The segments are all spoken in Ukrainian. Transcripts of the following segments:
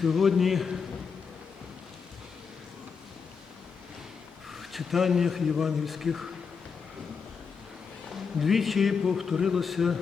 Сьогодні в читаннях євангельських двічі повторилося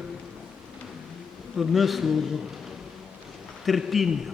одне слово терпіння.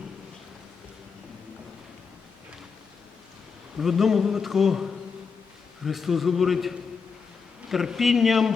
В одному випадку Христос говорить, терпінням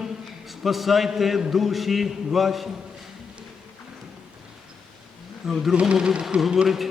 спасайте душі ваші. А в другому випадку говорить,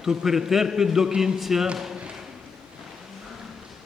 хто перетерпить до кінця,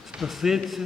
спасеться.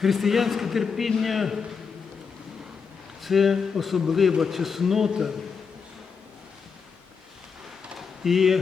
Християнське терпіння це особлива чеснота. І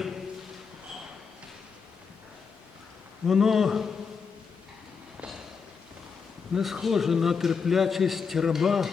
воно не схоже на терплячість раба.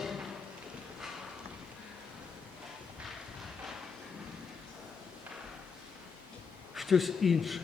Щось інше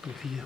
тут є.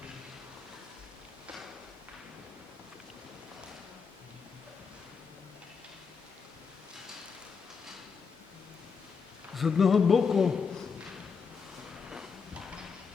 З одного боку,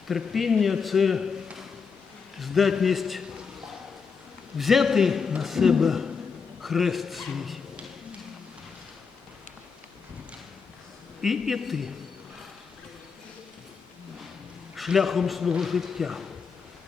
терпіння це здатність взяти на себе хрест свій і іти шляхом свого життя,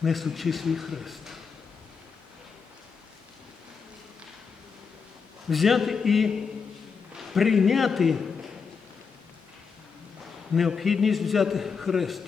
несучи свій хрест. Взяти і прийняти необхідність взяти хрест.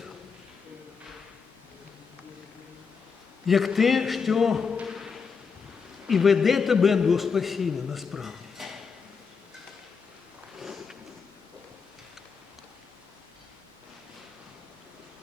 Як те, що і веде тебе до спасіння насправді.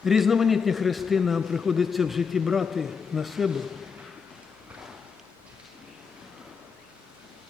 Різноманітні хрести нам приходиться в житті брати на себе.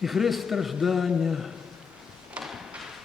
І хрест страждання,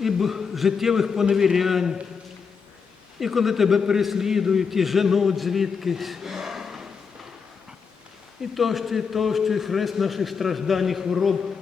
і життєвих поневірянь, і коли тебе переслідують і женуть звідкись. І тощо, і тощо, і хрест наших страждань і хвороб.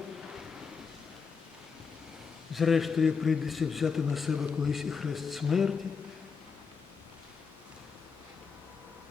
Зрештою, прийдеться взяти на себе колись і хрест смерті,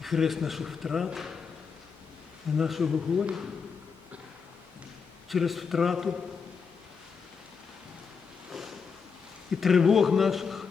і хрест наших втрат, і нашого горя через втрату і тривог наших.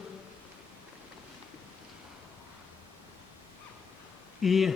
І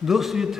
досвід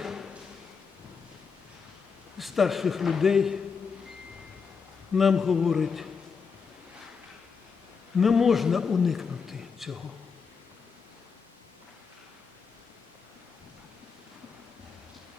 старших людей нам говорить, не можна уникнути цього.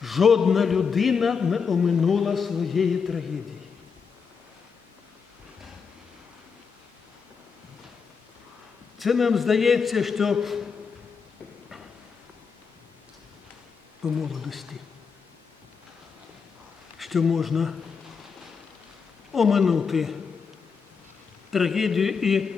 Жодна людина не оминула своєї трагедії. Це нам здається, що по молодості, що можна оминути трагедію і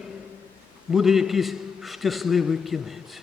буде якийсь щасливий кінець.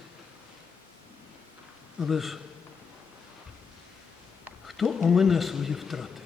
Але ж хто омине свої втрати?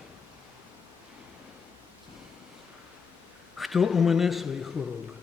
Хто омине свої хвороби?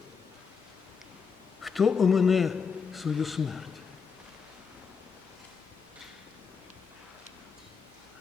Хто омине свою смерть?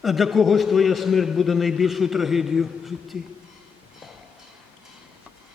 А для когось твоя смерть буде найбільшою трагедією в житті.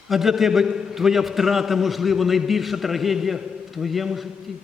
А для тебе твоя втрата, можливо, найбільша трагедія в твоєму житті.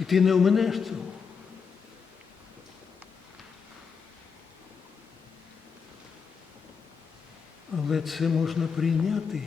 І ти не оминеш цього. Але це можна прийняти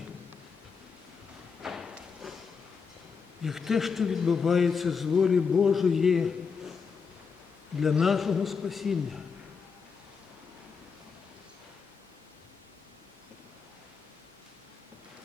як те, що відбувається з волі Божої для нашого спасіння.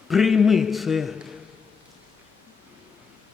Прийми це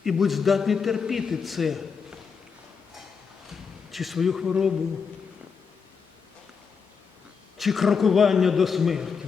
і будь здатний терпіти це, чи свою хворобу, чи крокування до смерті,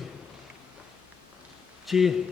чи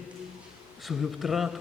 свою втрату.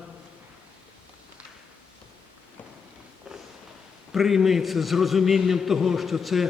Прийми це з розумінням того, що це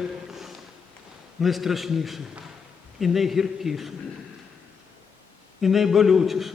найстрашніше і найгіркіше. і найболючіше.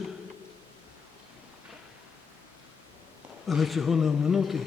Але цього не оминути.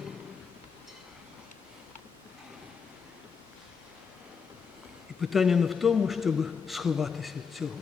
І питання не в тому, щоб сховатися від цього.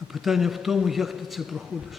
А питання в тому, як ти це проходиш,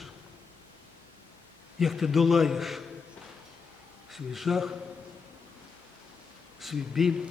як ти долаєш свій жах, свій біль.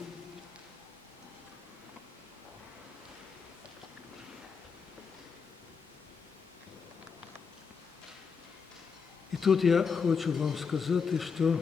І тут я хочу вам сказати, що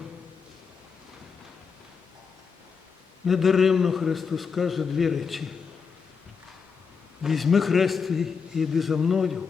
недаремно Христос каже дві речі. Візьми хрест і йди за мною.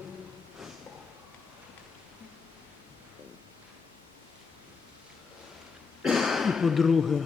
І по-друге,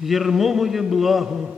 ярмо моє благо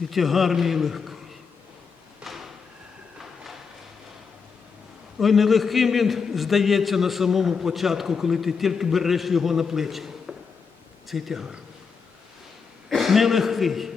і тягар мій легкий. Ой, нелегким він здається на самому початку, коли ти тільки береш його на плечі. Цей тягар. Нелегкий.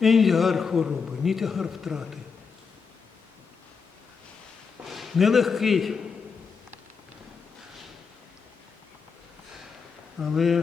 І ні тягар хвороби, ні тягар втрати. Нелегкий. Але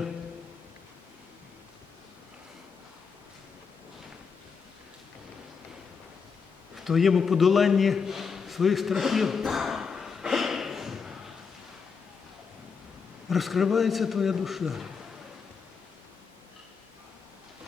в твоєму подоланні своїх страхів розкривається твоя душа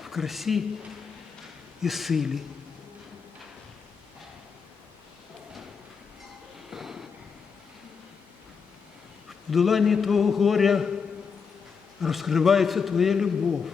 в красі і силі. В подоланні твого горя розкривається твоя любов.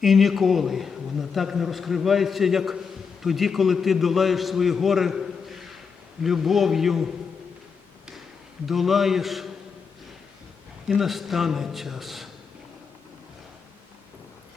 І ніколи вона так не розкривається, як тоді, коли ти долаєш свої гори любов'ю, долаєш і настане час.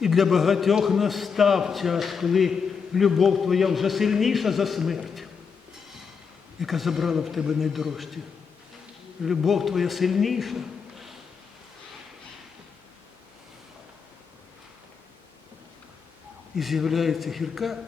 І для багатьох настав час, коли любов твоя вже сильніша за смерть, яка забрала в тебе найдорожче. Любов твоя сильніша. І з'являється гірка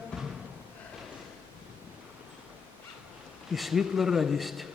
і світла радість.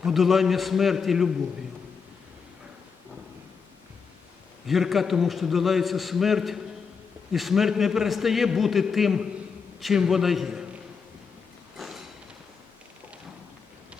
Подолання смерті любов'ю. Гірка тому, що долається смерть, і смерть не перестає бути тим, чим вона є.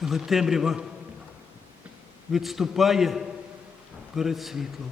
Але темрява відступає перед світлом.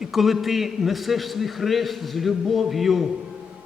І коли ти несеш свій хрест з любов'ю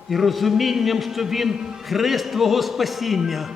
і розумінням, що він хрест твого спасіння,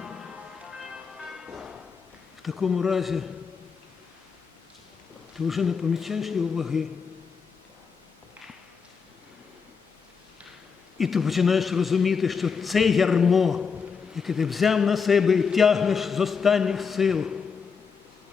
в такому разі ти вже не помічаєш його ваги. І ти починаєш розуміти, що це ярмо, яке ти взяв на себе і тягнеш з останніх сил,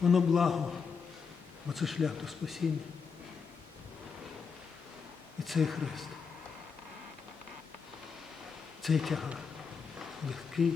воно благо, бо це шлях до спасіння. І цей хрест. Цей тягар легкий.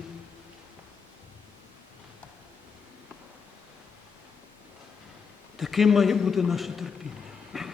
Таким має бути наше терпіння.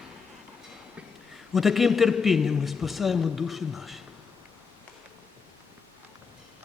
Отаким терпінням ми спасаємо душі наші.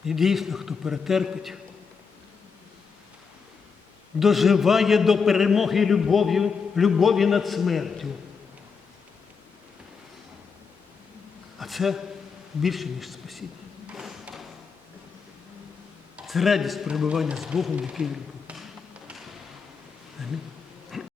І дійсно, хто перетерпить, доживає до перемоги любов'ю, любові над смертю. А це більше, ніж спасіння. Це радість перебування з Богом, який любить. Амінь.